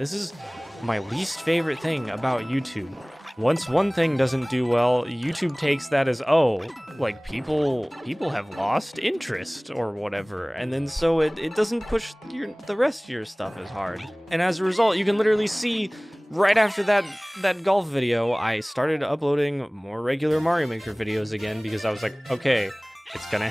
This is my least favorite thing about YouTube. Once one thing doesn't do well, YouTube takes that as oh, like people people have lost interest or whatever, and then so it, it doesn't push your the rest of your stuff as hard. And as a result, you can literally see right after that that golf video, I started uploading more regular Mario Maker videos again because I was like, okay, it's gonna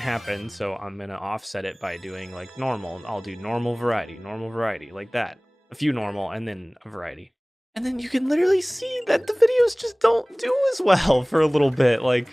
happen, so I'm gonna offset it by doing like normal. I'll do normal variety, normal variety, like that. A few normal and then a variety. And then you can literally see that the videos just don't do as well for a little bit. Like,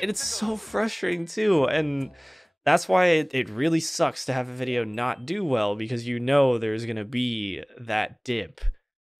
and it's so frustrating too. And that's why it, it really sucks to have a video not do well because you know there's gonna be that dip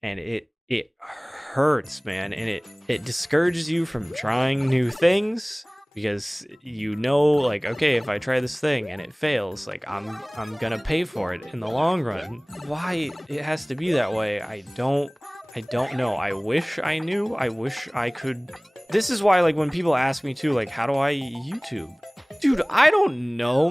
and it it hurts, man, and it it discourages you from trying new things because you know like okay if i try this thing and it fails like i'm i'm gonna pay for it in the long run. Why it has to be that way i don't i don't know. I wish i knew. I wish i could. This is why like when people ask me too like how do i youtube? Dude i don't know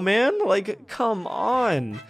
man. Like come on